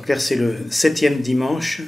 Claire, c'est le septième dimanche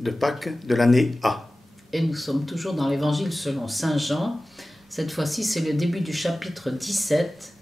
de Pâques de l'année A. Et nous sommes toujours dans l'évangile selon Saint Jean. Cette fois-ci, c'est le début du chapitre 17,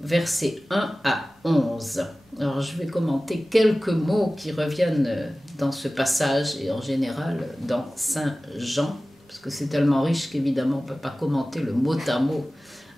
versets 1 à 11. Alors, je vais commenter quelques mots qui reviennent dans ce passage et en général dans Saint Jean, parce que c'est tellement riche qu'évidemment, on ne peut pas commenter le mot à mot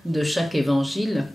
de chaque évangile.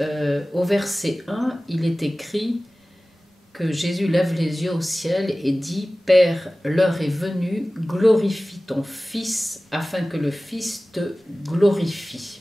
Euh, au verset 1, il est écrit que Jésus lève les yeux au ciel et dit Père, l'heure est venue, glorifie ton Fils afin que le Fils te glorifie.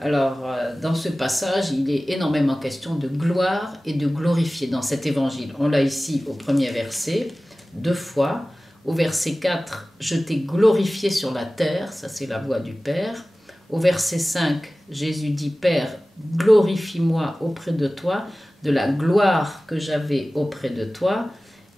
Alors, euh, dans ce passage, il est énormément question de gloire et de glorifier dans cet évangile. On l'a ici au premier verset, deux fois. Au verset 4, Je t'ai glorifié sur la terre, ça c'est la voix du Père. Au verset 5, Jésus dit Père, glorifie-moi auprès de toi de la gloire que j'avais auprès de toi.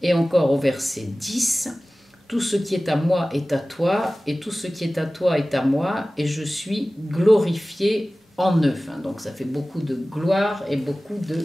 Et encore au verset 10, tout ce qui est à moi est à toi, et tout ce qui est à toi est à moi, et je suis glorifié en eux. donc ça fait beaucoup de gloire et beaucoup de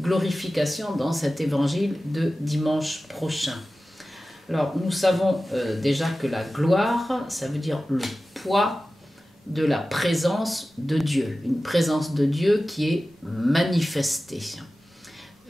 glorification dans cet évangile de dimanche prochain. Alors nous savons euh, déjà que la gloire, ça veut dire le poids de la présence de Dieu, une présence de Dieu qui est manifestée.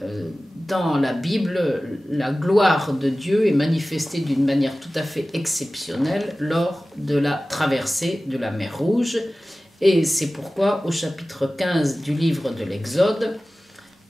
Euh, dans la Bible, la gloire de Dieu est manifestée d'une manière tout à fait exceptionnelle lors de la traversée de la mer Rouge. Et c'est pourquoi au chapitre 15 du livre de l'Exode,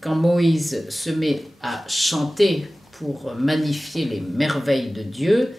quand Moïse se met à chanter pour magnifier les merveilles de Dieu,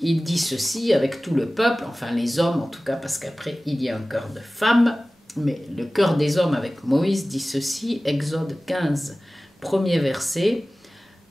il dit ceci avec tout le peuple, enfin les hommes en tout cas, parce qu'après il y a un cœur de femme, mais le cœur des hommes avec Moïse dit ceci, Exode 15, Premier verset,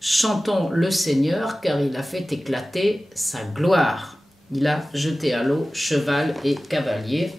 Chantons le Seigneur car il a fait éclater sa gloire. Il a jeté à l'eau cheval et cavalier.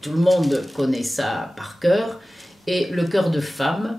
Tout le monde connaît ça par cœur. Et le cœur de femme,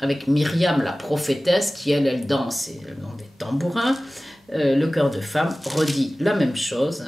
avec Myriam la prophétesse, qui elle, elle danse et le nom des tambourins, euh, le cœur de femme redit la même chose.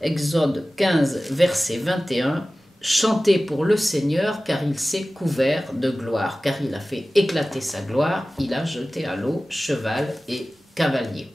Exode 15, verset 21. Chantez pour le Seigneur, car il s'est couvert de gloire, car il a fait éclater sa gloire, il a jeté à l'eau cheval et cavalier.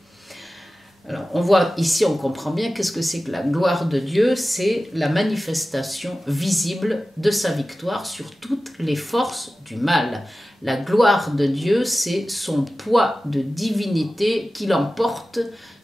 Alors, on voit ici, on comprend bien qu'est-ce que c'est que la gloire de Dieu, c'est la manifestation visible de sa victoire sur toutes les forces du mal. La gloire de Dieu, c'est son poids de divinité qui l'emporte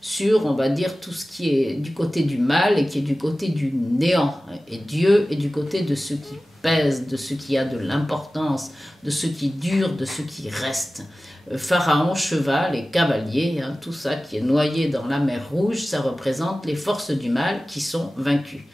sur, on va dire, tout ce qui est du côté du mal et qui est du côté du néant. Et Dieu est du côté de ce qui pèse, de ce qui a de l'importance, de ce qui dure, de ce qui reste. Euh, Pharaon, cheval et cavalier, hein, tout ça qui est noyé dans la mer Rouge, ça représente les forces du mal qui sont vaincues.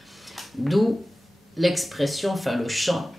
D'où l'expression, enfin le chant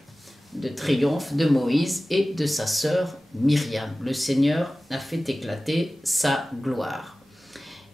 de triomphe de Moïse et de sa sœur Myriam. Le Seigneur a fait éclater sa gloire.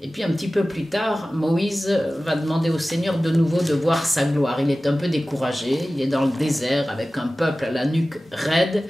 Et puis un petit peu plus tard, Moïse va demander au Seigneur de nouveau de voir sa gloire. Il est un peu découragé, il est dans le désert avec un peuple à la nuque raide,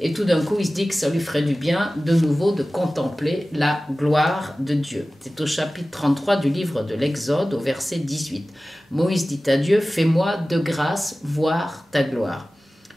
et tout d'un coup il se dit que ça lui ferait du bien de nouveau de contempler la gloire de Dieu. C'est au chapitre 33 du livre de l'Exode, au verset 18. Moïse dit à Dieu, Fais-moi de grâce voir ta gloire.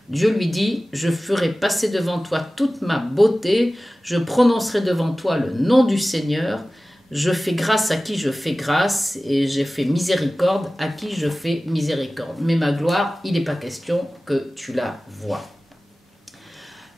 Dieu lui dit, Je ferai passer devant toi toute ma beauté, je prononcerai devant toi le nom du Seigneur, je fais grâce à qui je fais grâce et j'ai fait miséricorde à qui je fais miséricorde. Mais ma gloire, il n'est pas question que tu la vois.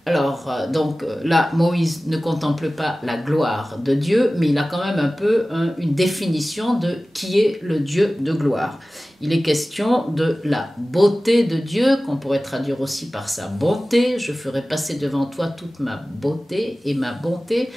Alors, euh, donc euh, là, Moïse ne contemple pas la gloire de Dieu, mais il a quand même un peu une définition de qui est le Dieu de gloire. Il est question de la beauté de Dieu, qu'on pourrait traduire aussi par sa bonté. Je ferai passer devant toi toute ma beauté et ma bonté.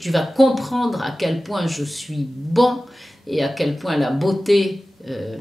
Tu vas comprendre à quel point je suis bon et à quel point la beauté euh,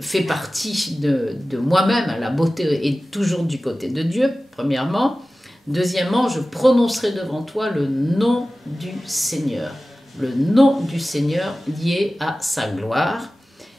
fait partie de, de moi-même. La beauté est toujours du côté de Dieu, premièrement. Deuxièmement, je prononcerai devant toi le nom du Seigneur. Le nom du Seigneur lié à sa gloire.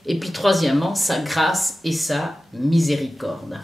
Et puis troisièmement, sa grâce et sa miséricorde.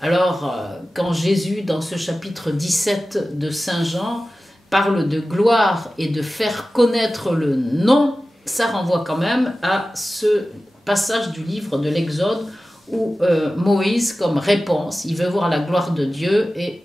Alors, euh, quand Jésus, dans ce chapitre 17 de Saint Jean, parle de gloire et de faire connaître le nom, ça renvoie quand même à ce passage du livre de l'Exode où euh, Moïse, comme réponse, il veut voir la gloire de Dieu et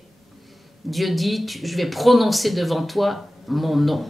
Dieu dit, je vais prononcer devant toi mon nom.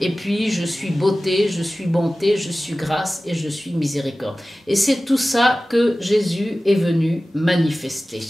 Et puis, je suis beauté, je suis bonté, je suis grâce et je suis miséricorde. Et c'est tout ça que Jésus est venu manifester.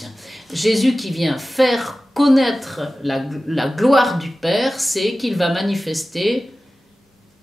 Jésus qui vient faire connaître la, gloire du Père, c'est qu'il va manifester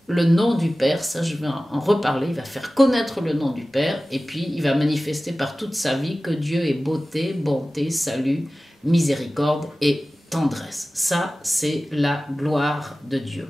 le nom du Père, ça je vais en reparler, il va faire connaître le nom du Père, et puis il va manifester par toute sa vie que Dieu est beauté, bonté, salut, miséricorde et tendresse. Ça, c'est la gloire de Dieu.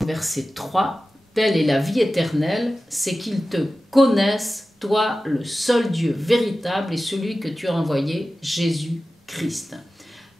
Verset 3, Telle est la vie éternelle, c'est qu'ils te connaissent, toi, le seul Dieu véritable et celui que tu as envoyé, Jésus-Christ.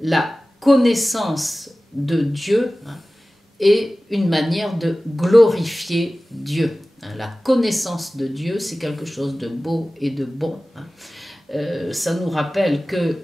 La connaissance de Dieu, hein, et une manière de glorifier Dieu. Hein, la connaissance de Dieu, c'est quelque chose de beau et de bon. Hein. Euh, ça nous rappelle que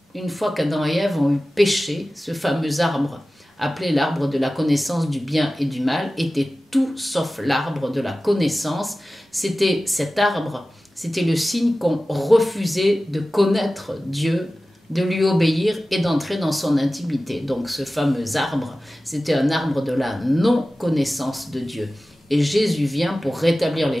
une fois qu'Adam et Ève ont eu péché, ce fameux arbre appelé l'arbre de la connaissance du bien et du mal était tout sauf l'arbre de la connaissance. C'était cet arbre, c'était le signe qu'on refusait de connaître Dieu de lui obéir et d'entrer dans son intimité. Donc ce fameux arbre, c'était un arbre de la non-connaissance de Dieu. Et Jésus vient pour rétablir les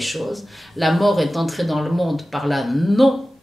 choses. La mort est entrée dans le monde par la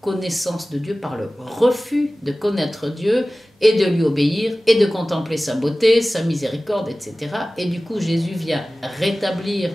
non-connaissance de Dieu, par le refus de connaître Dieu et de lui obéir et de contempler sa beauté, sa miséricorde, etc. Et du coup, Jésus vient rétablir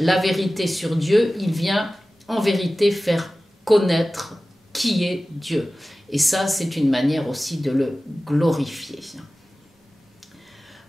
la vérité sur Dieu. Il vient en vérité faire connaître qui est Dieu. Et ça, c'est une manière aussi de le glorifier.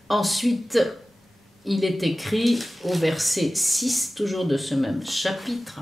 Ensuite, il est écrit au verset 6, toujours de ce même chapitre,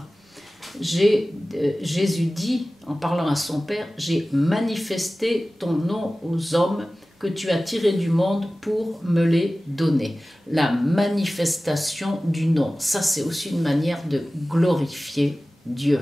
euh, Jésus dit, en parlant à son Père, j'ai manifesté ton nom aux hommes que tu as tirés du monde pour me les donner. La manifestation du nom, ça c'est aussi une manière de glorifier Dieu.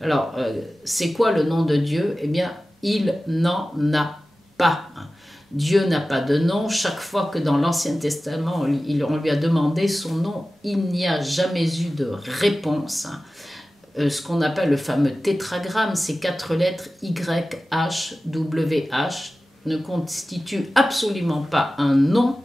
Alors, euh, c'est quoi le nom de Dieu? Eh bien, il n'en a pas. Dieu n'a pas de nom. Chaque fois que dans l'Ancien Testament, on lui a demandé son nom, il n'y a jamais eu de réponse. Euh, ce qu'on appelle le fameux tétragramme, ces quatre lettres Y, H, W, H, ne constituent absolument pas un nom.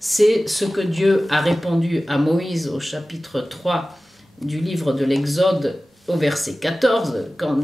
C'est ce que Dieu a répondu à Moïse au chapitre 3 du livre de l'Exode au verset 14, quand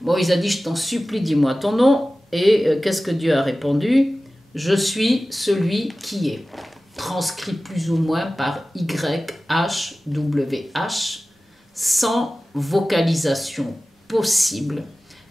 Moïse a dit, je t'en supplie, dis-moi ton nom, et euh, qu'est-ce que Dieu a répondu Je suis celui qui est, transcrit plus ou moins par YHWH, sans vocalisation possible.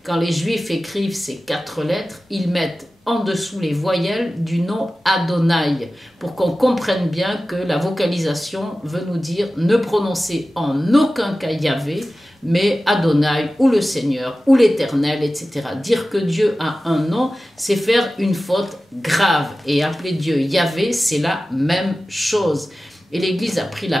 Quand les Juifs écrivent ces quatre lettres, ils mettent en dessous les voyelles du nom Adonai, pour qu'on comprenne bien que la vocalisation veut nous dire ne prononcer en aucun cas Yahvé, mais Adonai ou le Seigneur ou l'Éternel, etc. Dire que Dieu a un nom, c'est faire une faute grave. Et appeler Dieu Yahvé, c'est la même chose. Et l'Église a pris la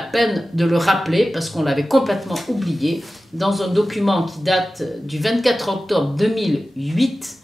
peine de le rappeler parce qu'on l'avait complètement oublié dans un document qui date du 24 octobre 2008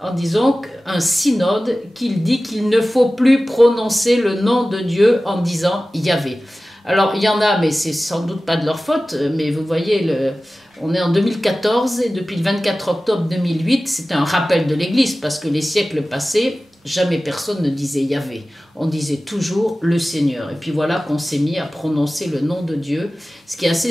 en disant un synode qu'il dit qu'il ne faut plus prononcer le nom de Dieu en disant Yahvé. Alors, il y en a, mais c'est sans doute pas de leur faute, mais vous voyez, on est en 2014 et depuis le 24 octobre 2008, c'est un rappel de l'Église parce que les siècles passés, jamais personne ne disait Yahvé. On disait toujours le Seigneur. Et puis voilà qu'on s'est mis à prononcer le nom de Dieu, ce qui est assez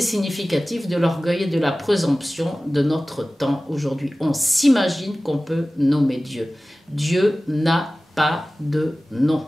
significatif de l'orgueil et de la présomption de notre temps aujourd'hui. On s'imagine qu'on peut nommer Dieu. Dieu n'a pas de nom.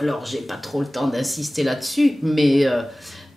Alors, j'ai pas trop le temps d'insister là-dessus, mais euh,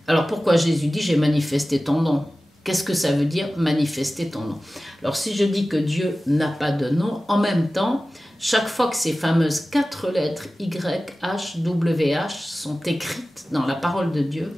alors pourquoi Jésus dit j'ai manifesté ton nom? Qu'est-ce que ça veut dire manifester ton nom? Alors, si je dis que Dieu n'a pas de nom, en même temps, chaque fois que ces fameuses quatre lettres Y, H, W, H sont écrites dans la parole de Dieu,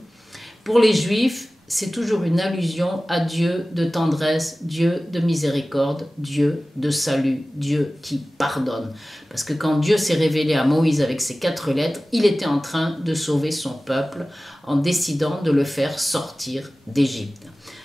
pour les Juifs, c'est toujours une allusion à Dieu de tendresse, Dieu de miséricorde, Dieu de salut, Dieu qui pardonne. Parce que quand Dieu s'est révélé à Moïse avec ces quatre lettres, il était en train de sauver son peuple en décidant de le faire sortir d'Égypte.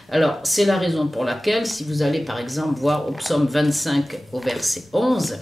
Alors, c'est la raison pour laquelle, si vous allez par exemple voir au psaume 25 au verset 11,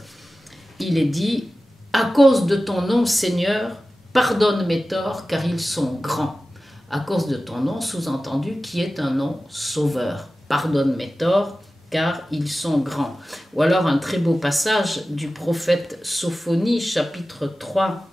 il est dit, À cause de ton nom Seigneur, pardonne mes torts car ils sont grands à cause de ton nom, sous-entendu, qui est un nom sauveur. Pardonne mes torts, car ils sont grands. Ou alors un très beau passage du prophète Sophonie, chapitre 3,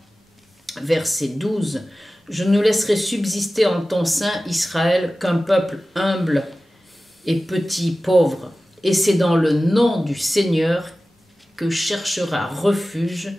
verset 12, Je ne laisserai subsister en ton sein, Israël, qu'un peuple humble et petit, pauvre, et c'est dans le nom du Seigneur que cherchera refuge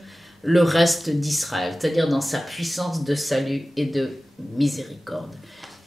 le reste d'Israël, c'est-à-dire dans sa puissance de salut et de miséricorde.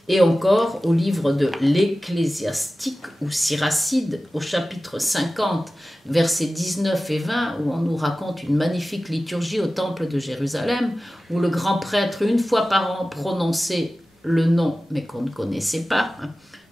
Et encore au livre de l'Ecclésiastique ou Siracide, au chapitre 50, versets 19 et 20, où on nous raconte une magnifique liturgie au temple de Jérusalem, où le grand prêtre, une fois par an, prononçait le nom, mais qu'on ne connaissait pas.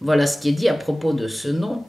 Voilà ce qui est dit à propos de ce nom.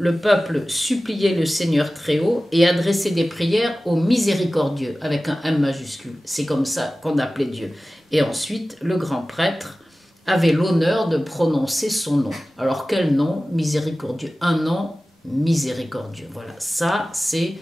Le peuple suppliait le Seigneur très haut et adressait des prières au miséricordieux, avec un M majuscule. C'est comme ça qu'on appelait Dieu. Et ensuite, le grand prêtre avait l'honneur de prononcer son nom. Alors quel nom Miséricordieux? Un nom miséricordieux. Voilà, ça c'est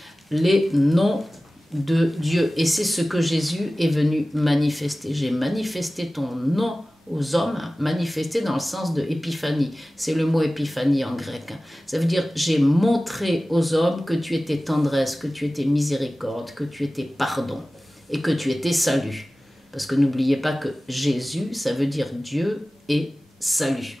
les noms de Dieu. Et c'est ce que Jésus est venu manifester. J'ai manifesté ton nom aux hommes, manifesté dans le sens de épiphanie. C'est le mot épiphanie en grec. Ça veut dire j'ai montré aux hommes que tu étais tendresse, que tu étais miséricorde, que tu étais pardon et que tu étais salut. Parce que n'oubliez pas que Jésus, ça veut dire Dieu et salut.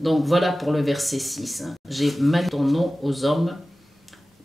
Donc voilà pour le verset 6. Hein. J'ai mal ton nom aux hommes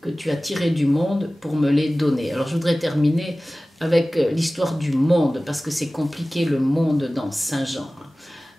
que tu as tirés du monde pour me les donner. Alors je voudrais terminer avec euh, l'histoire du monde, parce que c'est compliqué le monde dans Saint Jean.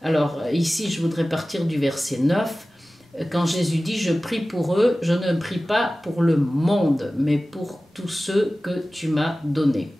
Alors ici, je voudrais partir du verset 9. Quand Jésus dit, je prie pour eux, je ne prie pas pour le monde, mais pour tous ceux que tu m'as donnés.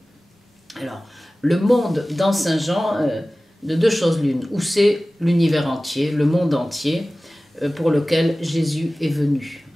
Alors, le monde dans Saint Jean, euh, de deux choses l'une, ou c'est l'univers entier, le monde entier, euh, pour lequel Jésus est venu,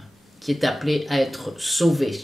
qui est appelé à être sauvé.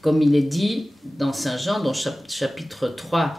Comme il est dit dans Saint Jean, dans chapitre 3,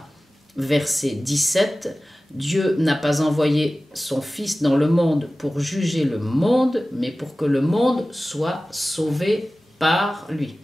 verset 17, Dieu n'a pas envoyé son Fils dans le monde pour juger le monde, mais pour que le monde soit sauvé par lui.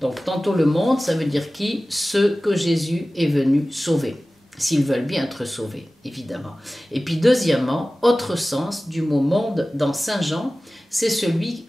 Donc tantôt le monde, ça veut dire qui? Ceux que Jésus est venu sauver s'ils veulent bien être sauvés, évidemment. Et puis deuxièmement, autre sens du mot monde dans Saint Jean, c'est celui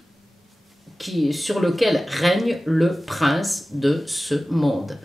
qui, sur lequel règne le prince de ce monde.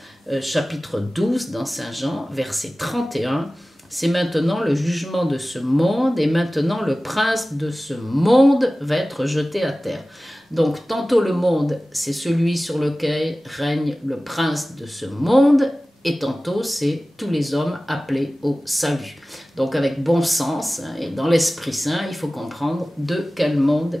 Euh, chapitre 12 dans Saint Jean, verset 31, c'est maintenant le jugement de ce monde et maintenant le prince de ce monde va être jeté à terre. Donc tantôt le monde, c'est celui sur lequel règne le prince de ce monde, et tantôt c'est tous les hommes appelés au salut. Donc avec bon sens hein, et dans l'Esprit Saint, il faut comprendre de quel monde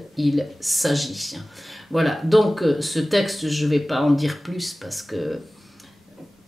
il s'agit. Voilà, donc euh, ce texte, je ne vais pas en dire plus parce que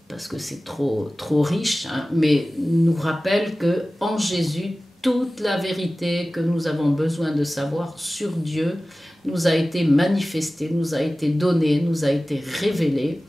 parce que c'est trop, trop riche, hein, mais nous rappelle que en Jésus, toute la vérité que nous avons besoin de savoir sur Dieu nous a été manifestée, nous a été donnée, nous a été révélée,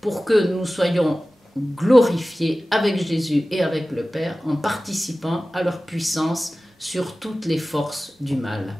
pour que nous soyons glorifiés avec Jésus et avec le Père en participant à leur puissance sur toutes les forces du mal.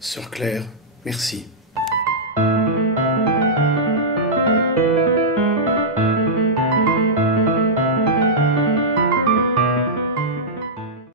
Sœur Claire, merci.